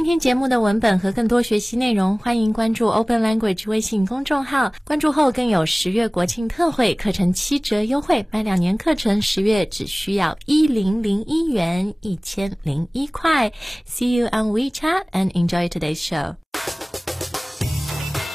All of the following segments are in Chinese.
今天节目的文本和更多学习内容，欢迎关注 Open Language 微信公众号。关注后更有十月国庆特惠课程七折优惠，买两年课程十月只需要一零零一元，一千零一块。See you on WeChat and enjoy today's show.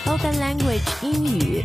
Open Language 英语。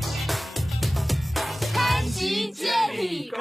潘吉接力告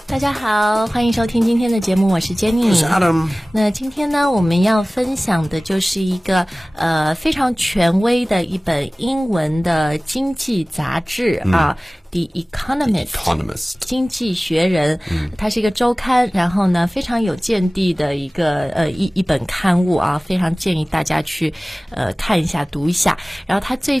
大家好，欢迎收听今天的节目，我是 Jenny，我是 Adam。那今天呢，我们要分享的就是一个呃非常权威的一本英文的经济杂志啊，《The Economist》Economist 经济学人，它是一个周刊，然后呢非常有见地的一个呃一一本刊物啊，非常建议大家去呃看一下读一下。然后他最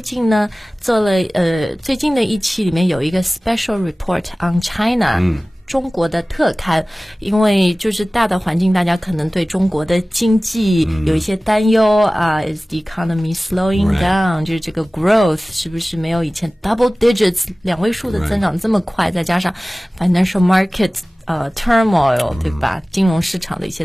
近呢做了呃最近的一期里面有一个 special report on China。中国的特刊，因为就是大的环境，大家可能对中国的经济有一些担忧啊。Is the economy slowing down？就是这个 growth 是不是没有以前 double digits 两位数的增长这么快？再加上 financial market 呃 turmoil 对吧？金融市场的一些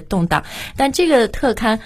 动荡，但这个特刊。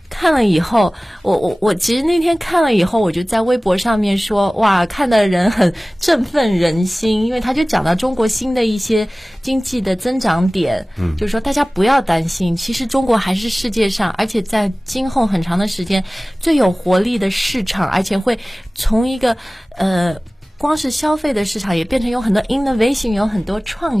看了以后，我我我其实那天看了以后，我就在微博上面说，哇，看的人很振奋人心，因为他就讲到中国新的一些经济的增长点，嗯，就是说大家不要担心，其实中国还是世界上，而且在今后很长的时间最有活力的市场，而且会从一个呃。光是消费的市场也变成有很多 innovation，有很多创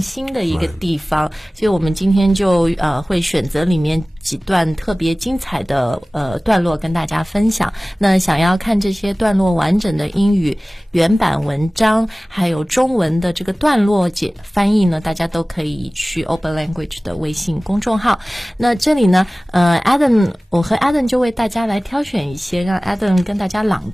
新的一个地方，所以我们今天就呃会选择里面几段特别精彩的呃段落跟大家分享。那想要看这些段落完整的英语原版文章，还有中文的这个段落解翻译呢，大家都可以去 Open Language 的微信公众号。那这里呢，呃，Adam，我和 Adam 就为大家来挑选一些，让 Adam 跟大家朗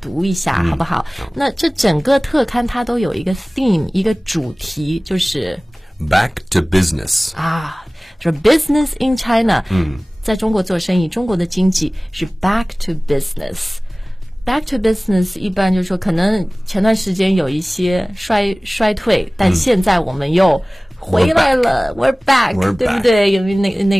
读一下，好不好？那这整个特刊它都有一个 theme，一个主题，就是 Back to business. 啊，就是 business in China。嗯，在中国做生意，中国的经济是 back to business。Back to business 一般就是说，可能前段时间有一些衰衰退，但现在我们又回来了，we're back，, We're 对不 back 对？有没有那个那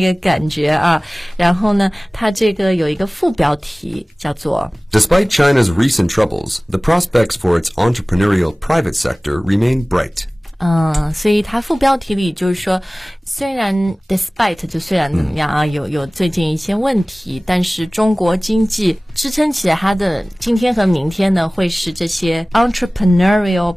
个感觉啊？然后呢，它这个有一个副标题叫做 Despite China's recent troubles, the prospects for its entrepreneurial private sector remain bright. 嗯，所以它副标题里就是说，虽然 despite 就虽然怎么样啊，有有最近一些问题，但是中国经济支撑起来它的今天和明天呢，会是这些 entrepreneurial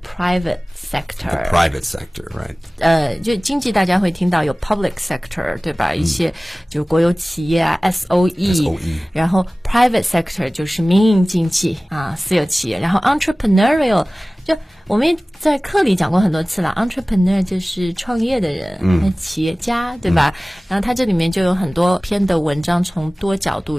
private sector。Private sector, right? 呃，就经济大家会听到有 public sector，对吧？一些就是国有企业啊，SOE，SOE 然后 private sector 就是民营经济啊，私有企业，然后 entrepreneurial 就我们也在课里讲过很多次了，entrepreneur 就是创业的人，嗯，企业家，对吧？然后他这里面就有很多篇的文章，从多角度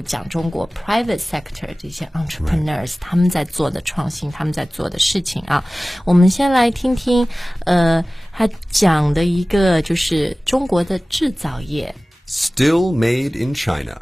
讲中国 private sector 这些 entrepreneurs 他们在做的创新，他们在做的事情啊。我们先来听听，呃，他讲的一个就是中国的制造业。Still made in China.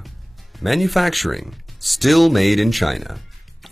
Manufacturing. Still made in China.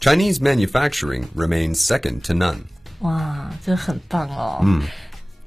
Chinese manufacturing remains second to none. 哇，这很棒哦。嗯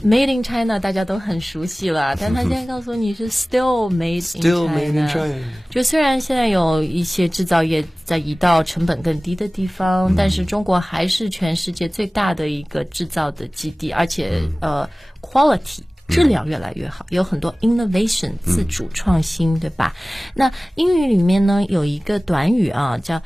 ，Made in China 大家都很熟悉了，但他现在告诉你是 still made in China。made in China 就虽然现在有一些制造业在移到成本更低的地方，但是中国还是全世界最大的一个制造的基地，而且、呃，quality。质量越来越好，有很多 innovation 自主创新，对吧？那英语里面呢有一个短语啊，叫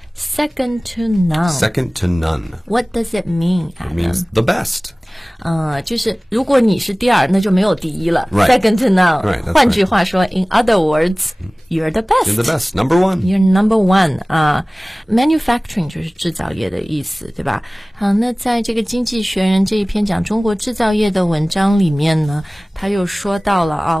second to none。Second to none. What does it mean? It Adam? means the best. 呃，就是如果你是第二，那就没有第一了。Second to none。换句话说，in other words, you're the best. You're the best. Number one. You're number one 啊、manufacturing 就是制造业的意思，对吧？好，那在这个《经济学人》这一篇讲中国制造业的文章里面呢，他又说到了啊，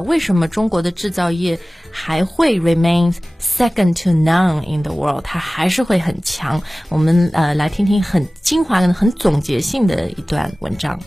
为什么中国的制造业还会 remain second to none in the world？它还是会很强。我们呃来听听很精华的、很总结性的一段文章。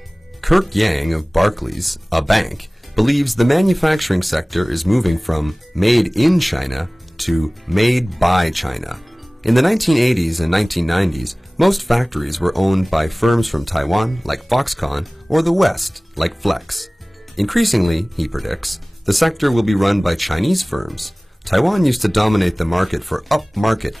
Kirk Yang of Barclays, a bank, believes the manufacturing sector is moving from made in China to made by China. In the 1980s and 1990s, most factories were owned by firms from Taiwan like Foxconn or the West like Flex. Increasingly, he predicts, The sector will be run by Chinese firms. Taiwan used to dominate the market for upmarket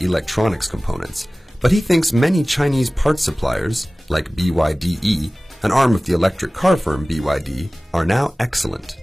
electronics components, but he thinks many Chinese parts suppliers, like BYDE, an arm of the electric car firm BYD, are now excellent.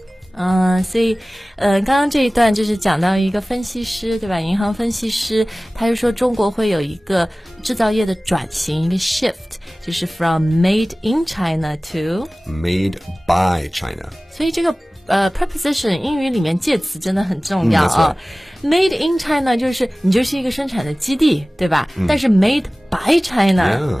嗯，所以，呃，刚刚这一段就是讲到一个分析师，对吧？银行分析师，他就说中国会有一个制造业的转型，一个 shift，就是 from made in China to made by China。所以这个呃 preposition 英语里面介词真的很重要啊。Made in China 就是你就是一个生产的基地，对吧？但是 made by China。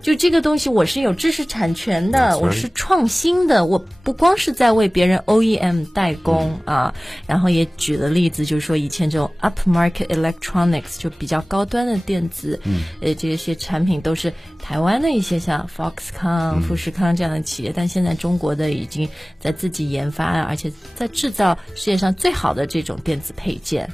就这个东西，我是有知识产权的，我是创新的，我不光是在为别人 OEM 代工啊。然后也举了例子，就是说以前这种 upmarket electronics 就比较高端的电子，呃，这些产品都是台湾的一些像 Foxconn、富士康这样的企业，但现在中国的已经在自己研发，而且在制造世界上最好的这种电子配件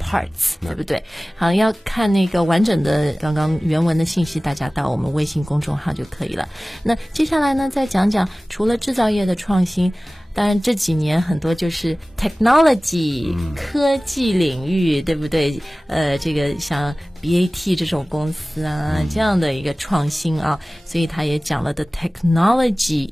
parts，对不对？好，要看那个完整的刚刚原文的信息，大家到我们微信公众。好就可以了。那接下来呢，再讲讲除了制造业的创新，当然这几年很多就是 technology 科技领域，对不对？呃，这个像 BAT 这种公司啊，这样的一个创新啊，所以他也讲了 the technology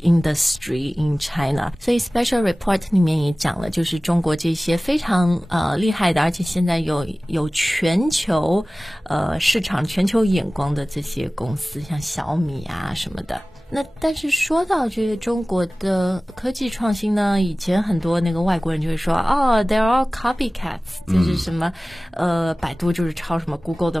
industry in China。所以 special report 里面也讲了，就是中国这些非常呃厉害的，而且现在有有全球呃市场、全球眼光的这些公司，像小米啊什么的。那但是说到这个中国的科技创新呢，以前很多那个外国人就会说，哦，there are copycats，就是什么，呃，百度就是抄什么 Google 的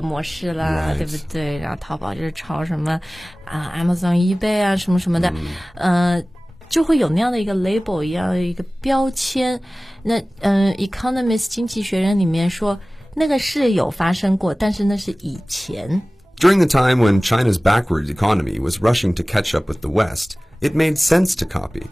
模式啦，对不对？然后淘宝就是抄什么啊，Amazon、eBay 啊，什么什么的，呃，就会有那样的一个 label 一样的一个标签。那嗯，《Economist》经济学人里面说，那个是有发生过，但是那是以前。During the time when China's backward economy was rushing to catch up with the West, it made sense to copy.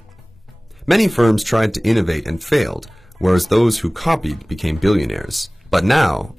Many firms tried to innovate and failed, whereas those who copied became billionaires. But now,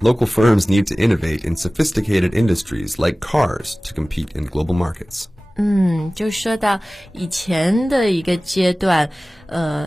local firms need to innovate in sophisticated industries like cars to compete in global markets. 嗯，就说到以前的一个阶段，呃，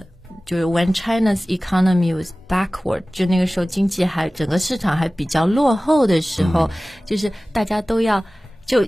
就是 when China's economy was backward，就那个时候经济还整个市场还比较落后的时候，嗯、就是大家都要就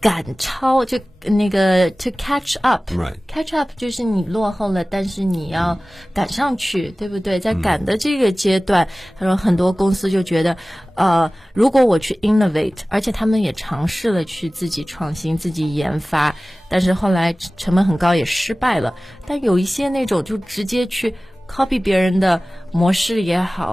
赶超，就那个 to catch up，catch up 就是你落后了，但是你要赶上去，对不对？在赶的这个阶段，他说很多公司就觉得，呃，如果我去 innovate，而且他们也尝试了去自己创新、自己研发，但是后来成本很高，也失败了。但有一些那种就直接去。Copy 别人的模式也好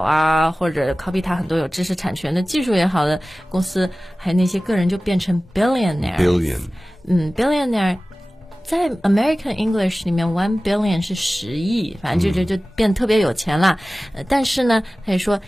啊，或者 copy 他很多有知识产权的技术也好的公司，还有那些个人就变成 billionaire。billion，嗯，billionaire，在 American English 里面，one billion 是十亿，反正就就就变特别有钱了。呃，但是呢，他也说，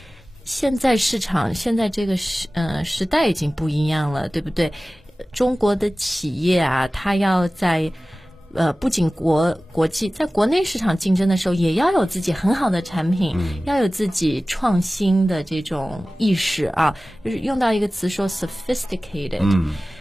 现在市场现在这个时呃时代已经不一样了，对不对？中国的企业啊，它要在呃，不仅国国际在国内市场竞争的时候，也要有自己很好的产品，要有自己创新的这种意识啊。就是用到一个词说 sophisticated。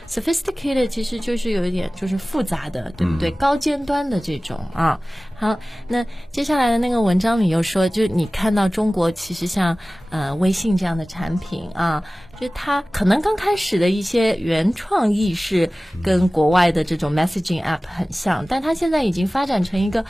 Sophisticated 其实就是有一点就是复杂的，对不对？高尖端的这种啊。好，那接下来的那个文章里又说，就你看到中国其实像呃微信这样的产品啊，就它可能刚开始的一些原创意识跟国外的这种 messaging app 很像，但它现在已经发展成一个。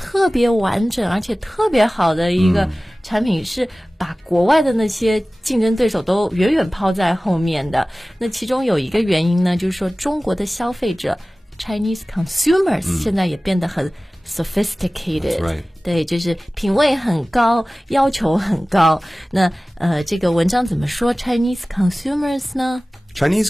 特别完整而且特别好的一个产品，是把国外的那些竞争对手都远远抛在后面的。那其中有一个原因呢，就是说中国的消费者 Chinese consumers 现在也变得很 sophisticated，对，就是品味很高，要求很高。那呃，这个文章怎么说 Chinese consumers 呢？Chinese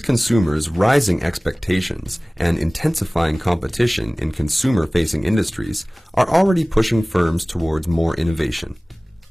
consumers' rising expectations and intensifying competition in consumer facing industries are already pushing firms towards more innovation.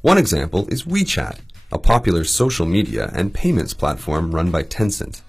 One example is WeChat, a popular social media and payments platform run by Tencent.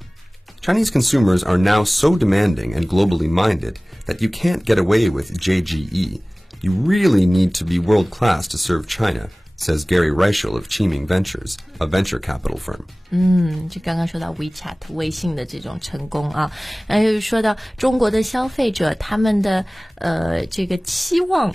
Chinese consumers are now so demanding and globally minded that you can't get away with JGE. You really need to be world class to serve China says Gary Reichel of Qiming Ventures, a venture capital firm. 嗯，就刚刚说到 WeChat 微信的这种成功啊，然后又说到中国的消费者他们的呃这个期望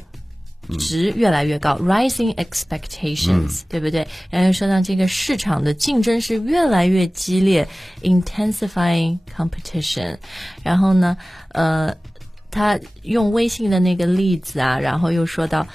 值越来越高、r i s i n g expectations，、对不对？然后又说到这个市场的竞争是越来越激烈，intensifying competition。然后呢，呃，他用微信的那个例子啊，然后又说到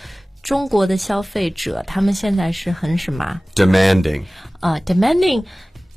中国的消费者，他们现在是很什么啊 Demanding. 啊、d e m a n d i n g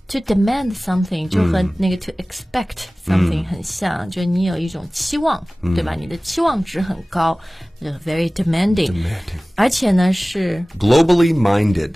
to demand something 就和那个 to expect something 很像，就是你有一种期望，对吧？你的期望值很高，就是 very demanding， Demanding. 而且呢是 Globally minded.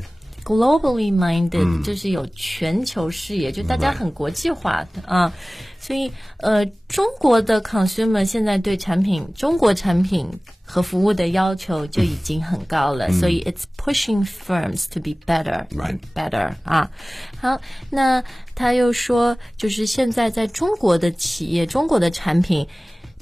globally minded，、就是有全球视野，就大家很国际化的啊。所以呃，中国的 consumer 现在对产品、中国产品和服务的要求就已经很高了，所以 it's pushing firms to be better Right. better 啊。好，那他又说，就是现在在中国的企业、中国的产品，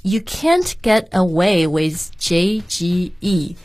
you can't get away with JGE。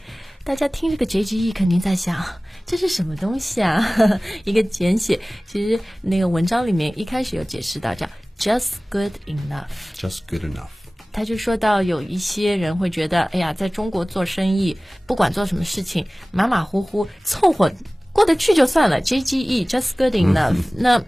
大家听这个 JGE 肯定在想， 这是什么东西啊？一个简写。其实那个文章里面一开始有解释到，叫 just good enough。Just good enough. 他就说到有一些人会觉得，哎呀，在中国做生意，不管做什么事情，马马虎虎，凑合过得去就算了。JGE just good enough、那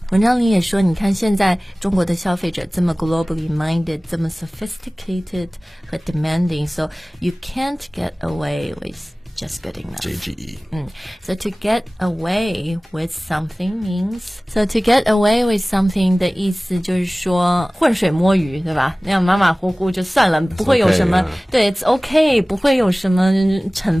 文章里也说，你看现在中国的消费者这么 globally minded，这么 sophisticated 和 demanding，so you can't get away with just good enough。 JGE. 嗯，so to get away with something means so to get away with something 的意思就是说浑水摸鱼，对吧？那样马马虎虎就算了，不会有什么 okay，对，it's okay，不会有什么惩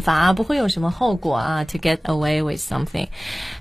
罚，不会有什么后果啊。To get away with something，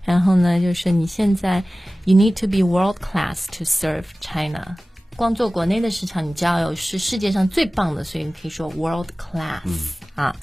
然后呢，就是你现在 you need to be world class to serve China。光做国内的市场，你就要有是世界上最棒的，所以你可以说 world class、 啊。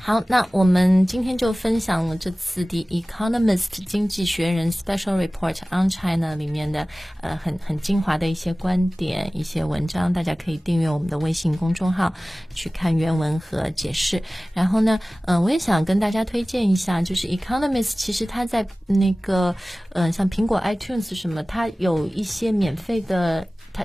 好，那我们今天就分享了这次的《Economist》经济学人 Special Report on China 里面的呃很很精华的一些观点、一些文章，大家可以订阅我们的微信公众号去看原文和解释。然后呢，嗯、我也想跟大家推荐一下，就是《Economist》其实它在那个呃像苹果 iTunes 什么，它有一些免费的。它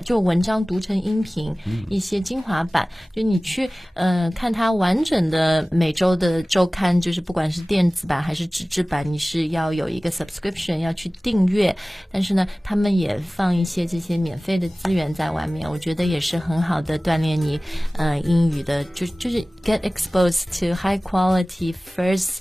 就文章读成音频，一些精华版，就你去呃看它完整的每周的周刊，就是不管是电子版还是纸质版，你是要有一个 subscription 要去订阅，但是呢，他们也放一些这些免费的资源在外面，我觉得也是很好的锻炼你呃英语的，就就是 get exposed to high quality first。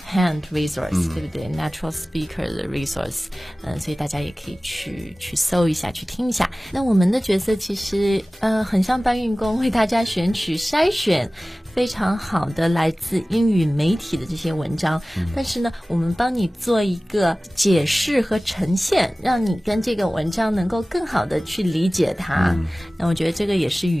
Hand resource，、对不对？Natural speaker 的 resource，嗯、所以大家也可以去去搜一下，去听一下。那我们的角色其实呃很像搬运工，为大家选取筛选非常好的来自英语媒体的这些文章，但是呢，我们帮你做一个解释和呈现，让你跟这个文章能够更好的去理解它。那我觉得这个也是语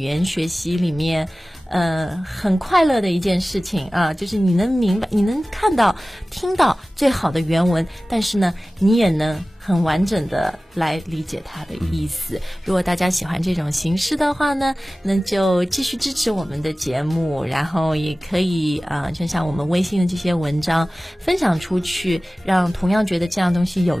言学习里面。呃，很快乐的一件事情啊，就是你能明白，你能看到、听到最好的原文，但是呢，你也能很完整的来理解它的意思。如果大家喜欢这种形式的话呢，那就继续支持我们的节目，然后也可以啊、呃就像我们微信的这些文章分享出去，让同样觉得这样东西有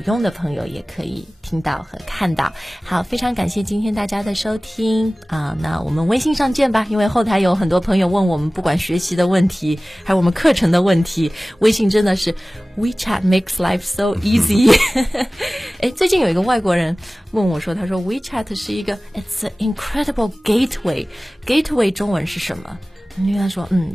用的朋友也可以听到和看到。好，非常感谢今天大家的收听啊、那我们微信上见吧，因为后台有很多朋友问我们，不管学习的问题，还有我们课程的问题，微信真的是 WeChat makes life so easy。哎，最近有一个外国人问我说，他说 WeChat 是一个 It's an incredible gateway。gateway 中文是什么？我就跟他说，嗯，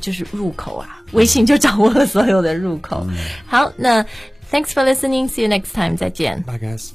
就是入口啊，微信就掌握了所有的入口。好，那 Thanks for listening. See you next time. 再见。Bye, guys.